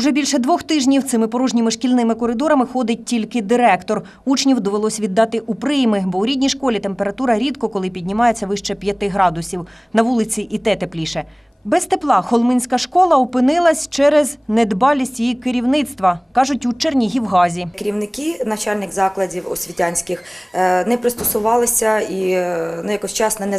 Уже більше двох тижнів цими порожніми шкільними коридорами ходить тільки директор. Учнів довелось віддати у прийми, бо у рідній школі температура рідко коли піднімається вище 5 градусів. На вулиці і те тепліше. Без тепла Холминська школа опинилась через недбалість її керівництва, кажуть у Чернігівгазі. Керівники навчальних закладів освітянських е, не пристосувалися і е, ну, якось вчасно не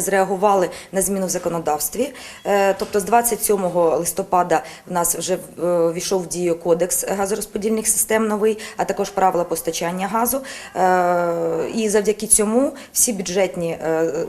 зреагували на зміну в законодавстві. Е, Тобто з 27 листопада в нас вже війшов в дію кодекс газорозподільних систем новий, а також правила постачання газу. І завдяки цьому всі бюджетні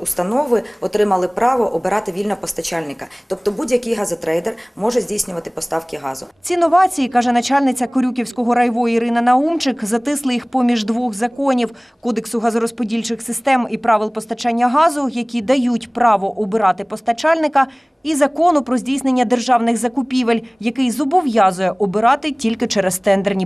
установи отримали право обирати вільного постачальника. Тобто будь-який газотрейдер може здійснювати поставки газу. Ці новації, каже начальниця Корюківського райву Ірина Наумчик, затисли їх поміж двох законів – Кодексу газорозподільчих систем і правил постачання газу, які дають право обирати постачальника, і закону про здійснення державних закупівель, який зобов'язує обирати тільки через тендерні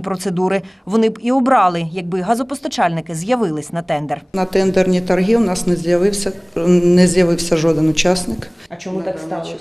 процедури. Вони б і обрали, якби газопостачальники з'явились на тендер. На тендерні торги у нас не з'явився не з'явився жоден учасник. А чому так сталося?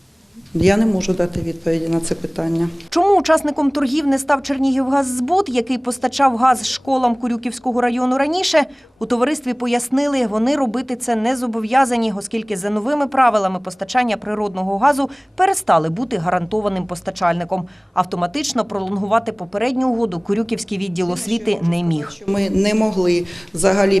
Я не можу дати відповіді на це питання. Чому учасником торгів не став Чернігівгаззбут, який постачав газ школам Курюківського району раніше? У товаристві пояснили, вони робити це не зобов'язані, оскільки за новими правилами постачання природного газу перестали бути гарантованим постачальником. Автоматично пролонгувати попередню угоду Курюківський відділ освіти не міг. Ми не могли взагалі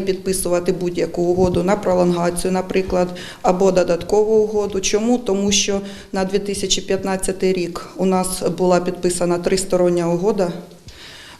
підписувати будь-яку угоду на пролонгацію, наприклад, або додаткову угоду. Чому? Тому що на 2015 рік у нас була підписана тристороння угода.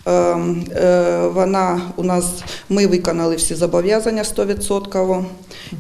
Ем, е, Вона у нас ми виконали всі зобов'язання 100%.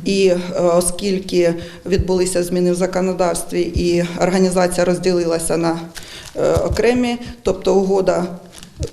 І е, оскільки відбулися зміни в законодавстві і організація розділилася на е, окремі, тобто угода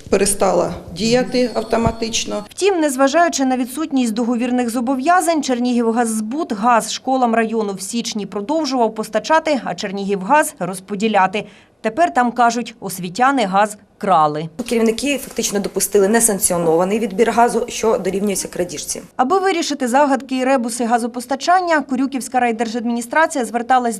перестала діяти автоматично. Втім, незважаючи на відсутність договірних зобов'язань, Чернігівгаззбут газ школам району в січні продовжував постачати, а Чернігівгаз розподіляти. Тепер там кажуть, освітяни газ крали. Керівники фактично допустили несанкціонований відбір газу, що дорівнюється крадіжці. Аби вирішити загадки і ребуси газопостачання, Курюківська райдержадміністрація зверталась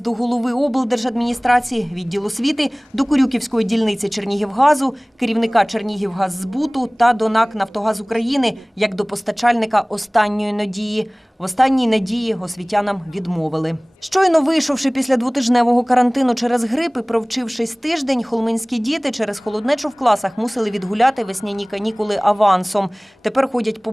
до голови облдержадміністрації, відділу освіти, до Курюківської дільниці Чернігівгазу, керівника Чернігівгаззбуту та до НАК «Нафтогаз України як до постачальника останньої надії. В останній надії освітянам відмовили. Щойно вийшовши після двотижневого карантину через грип і провчившись тиждень, холминські діти через холоднечу в класах мусили відгуляти весняні канікули авансом. Тепер ходять по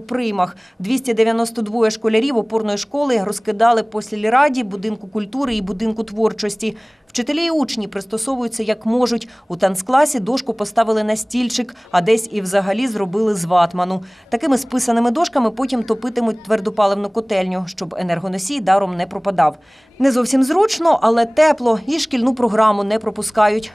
приймах. 292 школярів опорної школи розкидали по сільраді, будинку культури і будинку творчості. Вчителі і учні пристосовуються як можуть. У танцкласі дошку поставили на стільчик, а десь і взагалі зробили з ватману. Такими списаними дошками потім топитимуть твердопаливну котельню, щоб енергоносій даром не пропадав. Не зовсім зручно, але тепло і шкільну програму не пропускають,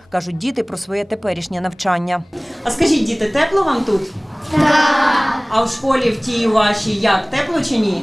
кажуть діти про своє теперішнє навчання. А скажіть, діти, тепло вам тут? Так. А в школі в тій вашій як тепло чи ні?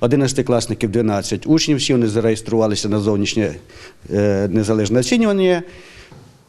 11 12 учнів, всі вони зареєструвалися на зовнішнє е, незалежне оцінювання.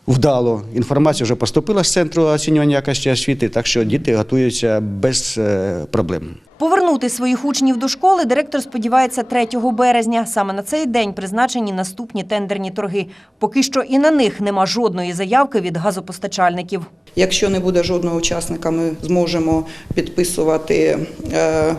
Вдало. Інформація вже поступила з центру оцінювання якості освіти, так що діти готуються без е, проблем. Повернути своїх учнів до школи директор сподівається 3 березня. Саме на цей день призначені наступні тендерні торги. Поки що і на них нема жодної заявки від газопостачальників. Якщо не буде жодного учасника, ми зможемо підписувати е,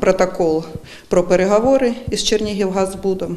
протокол про переговори із Чернігівгазбудом.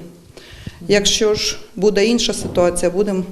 Якщо ж буде інша ситуація, будемо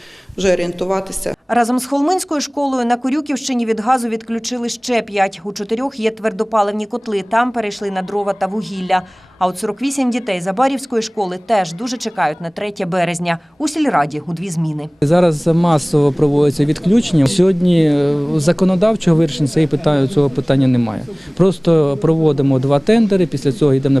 вже орієнтуватися. Разом з Холминською школою на Корюківщині від газу відключили ще п'ять. У чотирьох є твердопаливні котли. Там перейшли на дрова та вугілля. А от 48 дітей Забарівської школи теж дуже чекають на 3 березня. У сільраді у дві зміни. Зараз масово проводяться відключення. Сьогодні е, законодавчого вирішення цієї питання цього питання немає. Просто проводимо два тендери. Після цього йдемо на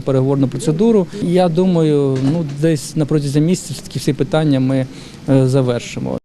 переговорну процедуру. Я думаю, ну десь на протязі місяця всі питання ми е, завершимо.